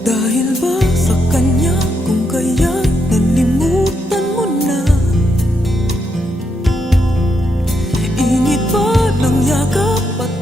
Dahil ba kanya kung kaya nalimutan mo na? Init pa ng yakap at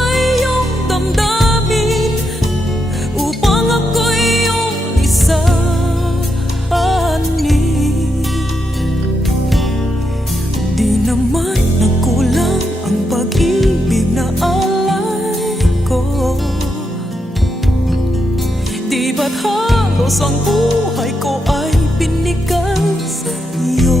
halos ang buhay ko ay binigay sa iyo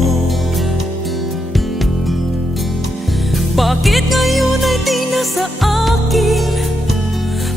Bakit ngayon ay di na sa akin?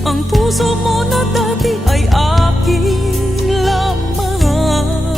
Ang puso mo na dati ay akin lamang.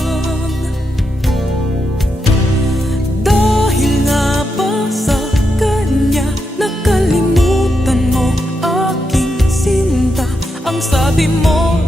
Dahil nga ba sa kanya Nakalimutan mo aking sinta? Ang sabi mo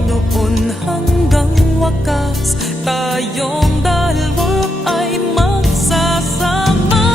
Tayong dalawa ay magsasama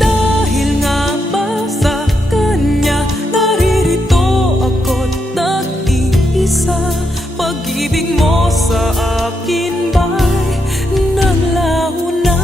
Dahil nga ba sa kanya Naririto ako't mo sa akin ba'y naglaho na?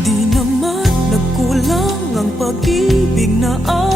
Di naman nagkulang ang pag-ibig na alay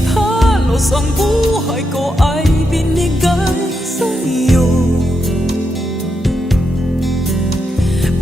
Ba't halos ang buhay ko ay binigay sa iyo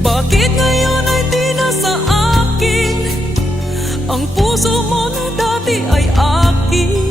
Bakit ngayon ay di na akin? Ang puso mo na dati ay akin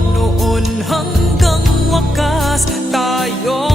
noon hanggang wakas Tayong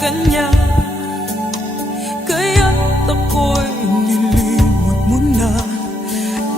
kanya. Kaya't ako'y nilimot mo na.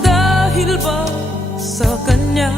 Dahil ba sa kanya